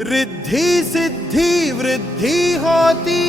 रिद्धि सिद्धि वृद्धि होती।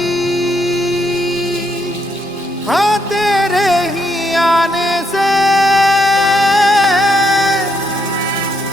हाँ तेरे ही आने से।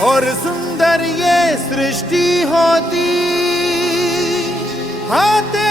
और सुंदर ये सृष्टि होती। हाँ तेरे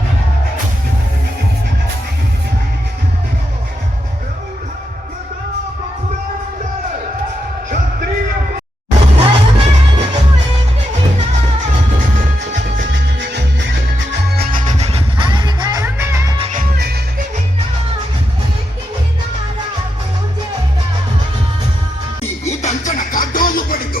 ಈ ಕಂಚನ ಕಾಟೋಲು ಪಡೆದು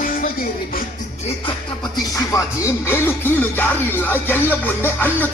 ಅಶ್ವಗೇರಿ ಬರುತ್ತಿದ್ರೆ ಛತ್ರಪತಿ ಶಿವಾಜಿ ಮೇಲು ಕೀಳು ಯಾರಿಲ್ಲ ಎಲ್ಲ ಒಂದೇ ಅನ್ನತಿರು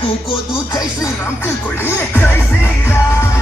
ಕೂಗೋದು ಜೈ ಶ್ರೀರಾಮ್ ತಿಳ್ಕೊಳ್ಳಿ. ಜೈ ಶ್ರೀರಾಮ್.